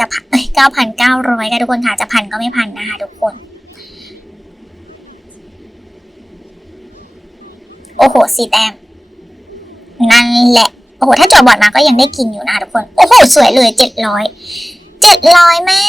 จะพันเก้าพันเก้าร้อยค่ะทุกคนค่ะจะพันก็ไม่พันนะคะทุกคน โอ้โหสีแต้มนั่นแหละ โอ้โห ถ้าจอบอดมาก็ยังได้กินอยู่นะคะทุกคน โอ้โห สวยเลยเจ็ดร้อยเจ็ดร้อยแม่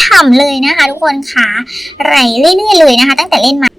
ฉ่ำเลยนะคะทุกคนค่ะไหลเรื่อยๆเลยนะคะ ตั้งแต่เล่นมา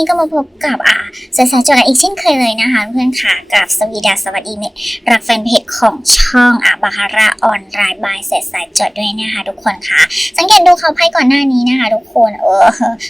นี้ก็มาพบกับอ่าเซซาจอกันอีกเช่นเคยเลยนะคะเพื่อนค่ะกับสวีดาสวัสดีเมตรักแฟนเพจของช่องอะบาคาร่าออนไลน์บายเซซายจอดด้วยนะคะทุกคนค่ะ สังเกตดูเขาไพ่ก่อนหน้านี้นะคะ ทุกคนเออ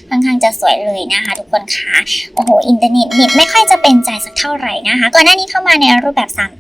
ค่อนข้างจะสวยเลยนะคะ ทุกคนค่ะโอ้โหอินเทอร์เน็ตเน็ตไม่ค่อยจะเป็นใจสักเท่าไหร่นะคะ ก่อนหน้านี้เข้ามาในรูปแบบสาม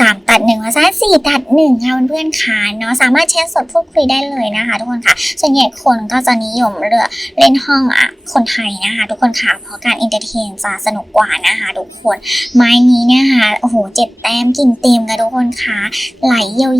สามตัดหนึ่งภาษาสี่ตัดหนึ่งค่ะเพื่อนๆค่ะเนาะสามารถแชทสดพูดคุยได้เลยนะคะ ทุกคนค่ะส่วนใหญ่คนก็จะนิยมเลือกเล่นห้องอะคนไทยนะคะ ทุกคนค่ะเพราะการอินเตอร์เทนจะสนุกกว่านะคะทุกคน ไม้นี้เนะคะโอ้โหเจ็ดแต้มกินเต็มกันทุกคนค่ะไหล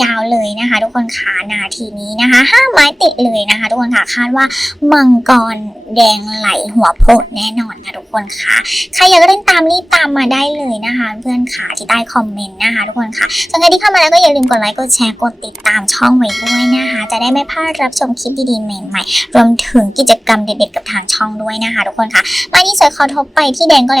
ยาวๆเลยนะคะ ทุกคนค่ะนาทีนี้นะคะห้าไม้ติดเลยนะคะ ทุกคนค่ะคาดว่ามังกรแดงไหลหัวโพแน่นอนค่ะทุกคนค่ะใครอยากเล่นตามรีบตามมาได้เลยนะคะ เพื่อนค่ะที่ใต้คอมเมนต์นะคะ ทุกคนค่ะส่วนใครที่เข้ามาแล้วก็อย่าลืมกดไลค์กดแชร์กดติดตามช่องไว้ด้วยนะคะ จะได้ไม่พลาดรับชมคลิปดีๆใหม่ ๆ รวมถึงกิจกรรมเด็ดๆกับทางช่องด้วยนะคะ ทุกคนค่ะมานี่สวยขอทบไปที่แดงก็แ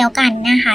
ล้วกันนะคะ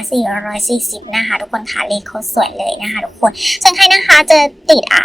440 นะคะ ทุกคนค่ะเลขเขาสวยเลยนะคะ ทุกคนส่วนใครนะคะจะติดอ่า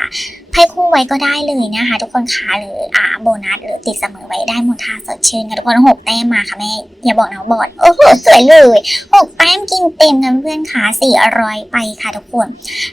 ไพ่คู่ไว้ก็ได้เลยนะคะ ทุกคนค่ะหรืออ่าโบนัสหรือติดเสมอไว้ได้หมดท่าสดชื่นค่ะทุกคนหกแต้มมาค่ะแม่อย่าบอกนะบอดโอ้โหสวยเลยหกแต้มกินเต็มกันเพื่อนค่ะสี่อร่อยไปค่ะทุกคน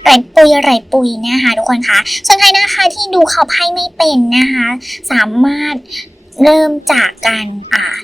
ไรปุยไรปุยนะคะ ทุกคนค่ะส่วนใครนะคะที่ดูเขาไพ่ไม่เป็นนะคะ สามารถ เริ่มจากการ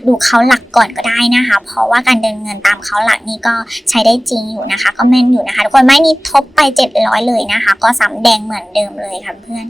ดูเขาหลักก่อนก็ได้นะคะ เพราะว่าการเดินเงินตามเขาหลักนี่ก็ใช้ได้จริงอยู่นะคะ ก็แม่นอยู่นะคะทุกคนไม่นี้ทบไป 700 เลยนะคะ ก็สามแดงเหมือนเดิมเลยค่ะเพื่อน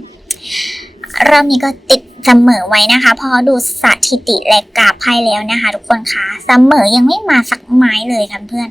เรอบนี้ก็ติดเสมอไว้นะคะ พอดูสถิติและกราฟไพ่แล้วนะคะ ทุกคนคะเสมอยังไม่มาสักไม้เลยค่ะเพื่อน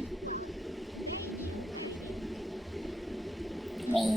นี่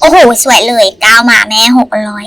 โอ้โห สวยเลยก้าวมาแม่หกร้อย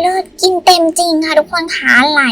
เลิศกินเต็มจริงค่ะ ทุกคนคะไหล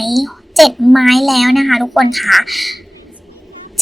เจ็ดไม้แล้วนะคะ ทุกคนคะ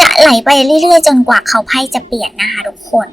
จะไหลไปเรื่อยๆ จนกว่าเขาไพ่จะเปลี่ยนนะคะ ทุกคน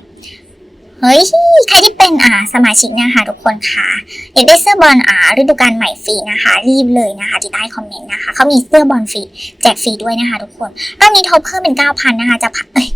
เฮ้ยใครที่เป็นอ่าสมาชิกนะคะทุกคนค่ะอยากได้เสื้อบอลอ่าฤดูกาลใหม่ฟรีนะคะ รีบเลยนะคะที่ใต้คอมเมนต์นะคะเขามีเสื้อบอลฟรีแจกฟรีด้วยนะคะ ทุกคนรอบนี้ทบเพิ่มเป็น 9,000 นะคะ จะพันเอ้ย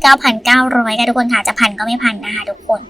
9,900ค่ะทุกคนค่ะจะพันก็ไม่พันนะคะ ทุกคน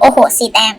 โอ้โหสี่แต้ม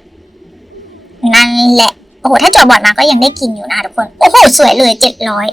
นั่นแหละ โอ้โห ถ้าจอบอดมาก็ยังได้กินอยู่นะทุกคน โอ้โห สวยเลยเจ็ดร้อย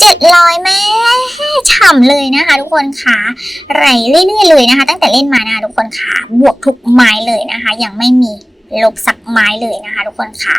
เจ็ดร้อยแม่ฉ่ำเลยนะคะ ทุกคนค่ะไหลเรื่อยๆเลยนะคะ ตั้งแต่เล่นมานะคะทุกคนค่ะบวกทุกไม้เลยนะคะ ยังไม่มี ลบสักไม้เลยนะคะ ทุกคนค่ะ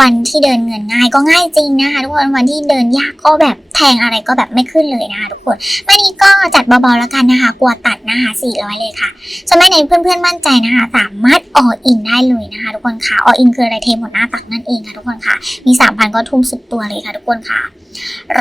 วันที่เดินเงินง่ายก็ง่ายจริงนะคะ ทุกคนวันที่เดินยากก็แบบแทงอะไรก็แบบไม่ขึ้นเลยนะคะทุกคนวันนี้ก็จัดเบาๆแล้วกันนะคะกลัวตัดนะคะ400 เลยค่ะสมัยไหนเพื่อนๆมั่นใจนะคะ สามารถอออินได้เลยนะคะ ทุกคนค่ะออินคืออะไรเทหมดหน้าตักนั่นเองค่ะ ทุกคนค่ะ มีสามพันก็ทุ่มสุดตัวเลยค่ะ ทุกคนค่ะ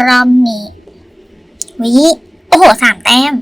รอบนี้วิโอ้โหสามแต้ม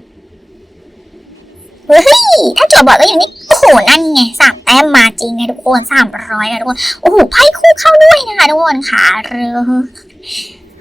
เฮ้ยถ้าจั่วบอดก็อย่างนี้ โอ้โหนั่นไงสามแต้มมาจริงนะทุกคนสามร้อยนะทุกคนโอ้โหไพ่คู่เข้าด้วยนะคะทุกคนค่ะเรือ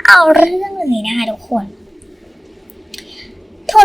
เอาเรื่องเลยนะคะทุกคน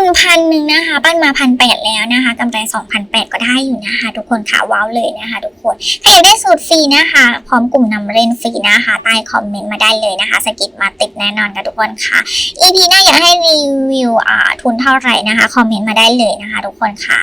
ทุนพันหนึ่งนะคะ ปั้นมาพันแปดแล้วนะคะกำไรสองพันแปดก็ได้อยู่นะคะ ทุกคนค่ะว้าวเลยนะคะ ทุกคนใครอยากได้สูตรฟรีนะคะ พร้อมกลุ่มนำเล่นฟรีนะคะ ใต้คอมเมนต์มาได้เลยนะคะ สกิปมาติดแน่นอนค่ะทุกคนค่ะ EP หน้าอยากให้รีวิวอ่าทุนเท่าไหร่นะคะ คอมเมนต์มาได้เลยนะคะ ทุกคนค่ะ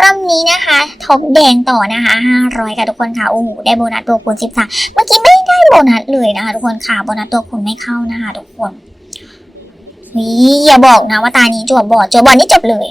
รอบนี้นะคะทบแดงต่อนะคะ500ค่ะทุกคนค่ะโอ้โหได้โบนัสตัวคูณ13เมื่อกี้ไม่ได้โบนัสเลยนะคะ ทุกคนค่ะโบนัสตัวคูณไม่เข้านะคะ ทุกคน วิอย่าบอกนะว่าตานี้จวบบอดจวบบอดนี่จบเลย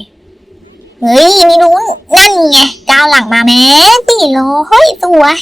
เฮ้ยไม่รู้นั่นไงก้าวหลังมาแม่ตีโลเฮ้ยสวย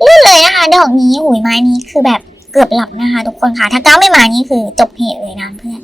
เลื่อนเลยนะคะดอกนี้หุยไม้นี้คือแบบเกือบหลับนะคะ ทุกคนค่ะ ถ้าก้าวไม่มานี่คือจบเหตุเลยนะเพื่อน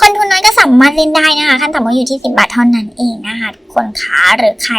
คนทุนน้อยก็สามารถเล่นได้นะคะขั้นต่ำก็อยู่ที่สิบาทเท่านั้นเองนะคะคนค่ะหรือใคร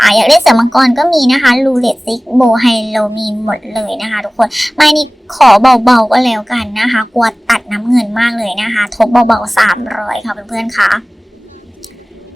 ออยากเล่นเสือมังกรก็มีนะคะลูเลตซิกโบไฮโลมีหมดเลยนะคะทุกคนไม่นี่ขอเบาๆก็แล้วกันนะคะ กลัวตัดน้ำเงินมากเลยนะคะ ทบเบาๆสามร้อยค่ะเพื่อนๆค่ะ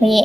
วิ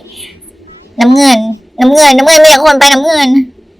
น้ำเงิน น้ำเงิน น้ำเงินมีแต่คนไปน้ำเงิน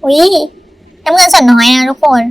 วิน้ำเงินส่วนน้อยนะทุกคน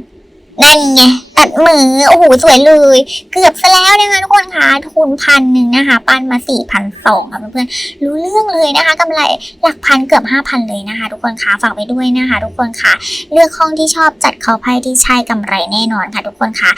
นั่นไง ตัดมือโอ้โหสวยเลย เกือบซะแล้วนะคะทุกคนคะทุนพันหนึ่งนะคะปั้นมาสี่พันสองค่ะเพื่อนๆรู้เรื่องเลยนะคะกำไรหลักพันเกือบห้าพันเลยนะคะ ทุกคนคะฝากไว้ด้วยนะคะ ทุกคนคะเลือกห้องที่ชอบจัดเขาไพ่ที่ใช่กำไรแน่นอนค่ะ ทุกคนคะ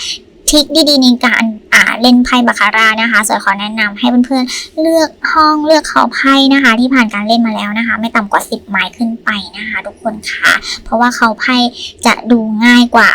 ทริคดีๆในการอ่าเล่นไพ่บาคาร่านะคะสวยขอแนะนำให้เพื่อนๆเลือกห้องเลือกเขาไพ่นะคะ ที่ผ่านการเล่นมาแล้วนะคะ ไม่ต่ำกว่า 10 ไม้ขึ้นไปนะคะ ทุกคนค่ะ เพราะว่าเขาไพ่จะดูง่ายกว่า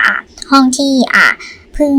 ห้องที่อ่าเพิ่ง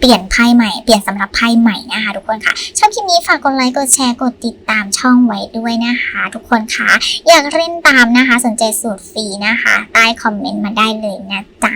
เปลี่ยนไพ่ใหม่ เปลี่ยนสำหรับไพ่ใหม่นะคะทุกคนค่ะ ชอบคลิปนี้ฝากกดไลค์ กดแชร์ กดติดตามช่องไว้ด้วยนะคะ ทุกคนค่ะ อยากเล่นตามนะคะ สนใจสูตรฟรีนะคะ ใต้คอมเมนต์มาได้เลยนะจ๊ะ